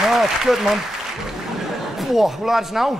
Oh, kut man. Wow, hoe laat is het nou?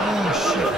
Oh, shit.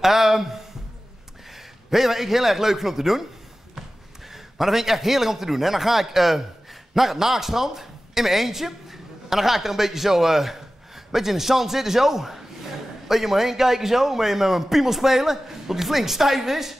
Ehm, weet je wat ik heel erg leuk vind om te doen? Maar dat vind ik echt heerlijk om te doen. En dan ga ik eh, naar het naakstrand in mijn eentje. En dan ga ik er een beetje zo, eh, een beetje in de zand zitten zo. Een beetje om me heen kijken zo, een beetje met mijn piemel spelen. Tot die flink stijf is.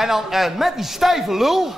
En dan eh, met die stijve lul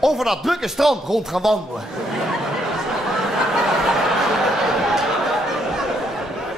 over dat drukke strand rond gaan wandelen.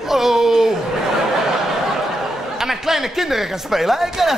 Oh. En met kleine kinderen gaan spelen. Ik, eh.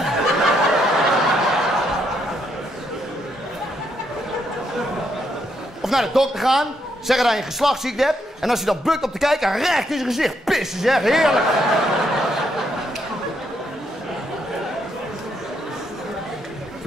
Of naar de dokter gaan, zeggen dat je een geslachtsziekte hebt. En als je dan bukt op te kijken, recht in zijn gezicht pissen, zeg. Heerlijk.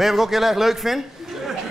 Weet wat ik ook heel erg leuk vind?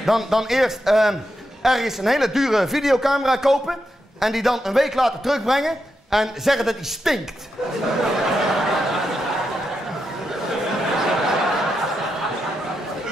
Dan, dan eerst ehm, ergens een hele dure videocamera kopen. En die dan een week later terugbrengen. En zeggen dat die stinkt.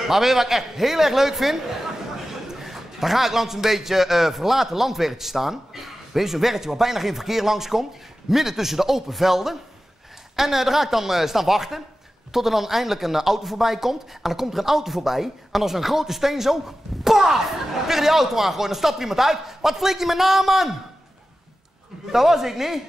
maar weet wat ik echt heel erg leuk vind? Dan ga ik langs een beetje eh, verlaten landweggetje staan. Weet je, zo'n weggetje waar bijna geen verkeer langskomt. Midden tussen de open velden. En eh, daar ga ik dan eh, staan wachten. Tot er dan eindelijk een eh, auto voorbij komt. En dan komt er een auto voorbij. En als een grote steen zo. Paf! Tegen die auto aangooien. Dan stapt iemand uit. Wat flik je me na, man? Dat was ik niet.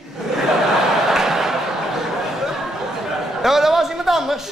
dat, dat was iemand anders.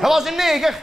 Dat was een neger.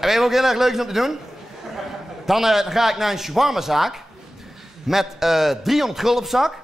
En weet je wat heel erg leuk om te doen? Dan, eh, dan ga ik naar een shawarmazaak. Met eh 300 gulden op zak.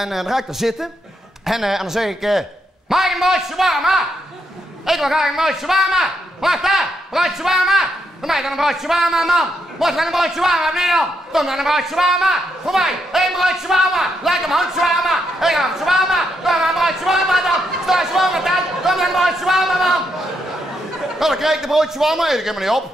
En eh, dan ga ik daar zitten. En, eh, dan zeg ik... eh Maak een mooi shawarma! Ik wil graag een mooi shawarma! Wacht daar! Mooi shawarma! Doe mij dan een mooi shawarma, man! Wat dan een mooi shawarma, meneer dan? Doe dan een mooi shawarma! Voor mij! Een mooi shawarma! Lekker man, shawarma! Ik ga shawarma! Doe maar een mooi shawarma dan! Sta shawarma dan? Doe dan een mooi shawarma, man! Nou, dan krijg ik de broodje shawarma, eet ik helemaal niet op.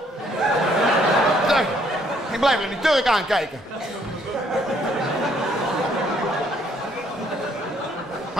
Ik blijf er die Turk aankijken.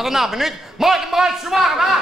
Maar daarna minuut, mag ik een broodje shawarma?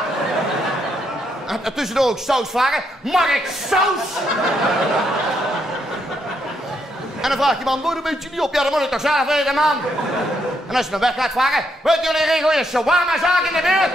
En, en tussendoor ook saus vragen. Mag ik saus? En dan vraagt die man, er een beetje niet op. Ja, dan moet ik toch zelf weten, man. En als je dan weg gaat vragen, weet jullie regelen een shawarma-zaak in de buurt?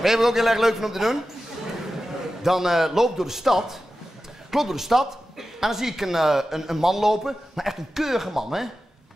Weet je ik ook heel erg leuk vind om te doen? Dan eh, loop ik door de stad. Ik loop door de stad. En dan zie ik een, eh, een, een man lopen. Maar echt een keurige man, hè?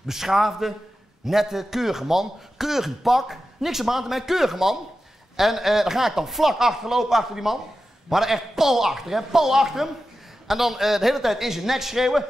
Beschaafde, nette, keurige man. Keurig pak. Niks aan te merken, keurige man. En eh dan ga ik dan vlak achterlopen achter die man. Maar er echt pal achter, hè? Pal achter hem. En dan eh, de hele tijd in zijn nek schreeuwen.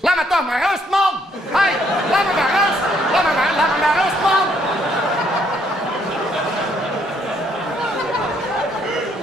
Laat me toch maar rust, man! Hey, laat me maar rust! Laat me maar, laat me maar rust, man!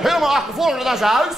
Helemaal achtervolgend naar zijn huis.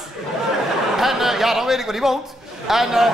En ja, dan weet ik waar hij woont. En eh,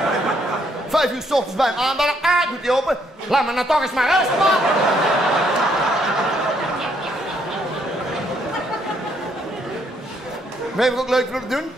vijf uur s ochtends bij hem aanbellen. Ah, doet hij open. Laat me nou toch eens maar rust, man! Weet je wat ook leuk te doen?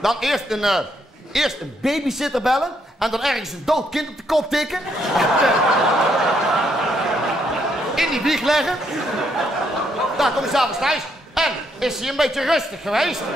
Dan eerst een, eh, eerst een babysitter bellen. En dan ergens een dood kind op de kop tikken. In die wieg leggen. Daar kom je s'avonds thuis. En is hij een beetje rustig geweest?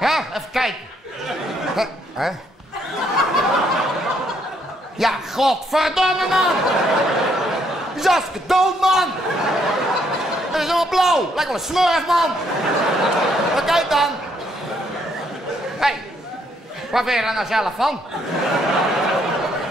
Ja, even kijken. Hè? Ja, godverdomme man! Hartstikke dood, man! Dat is allemaal blauw. Wel een smurf, man. Maar kijk dan. Hé, hey, waar ben je er nou zelf van?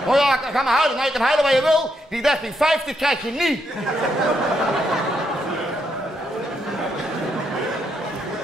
Oh ja, ga maar huilen. Nee, je kan huilen waar je wil. Die 1350 krijg je niet.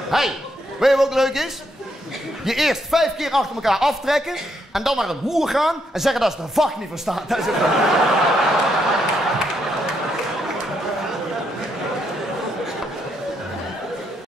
Hé, hey, weet je wat ook leuk is? Je eerst vijf keer achter elkaar aftrekken en dan naar een hoer gaan en zeggen dat ze er vak niet van staat. Dat.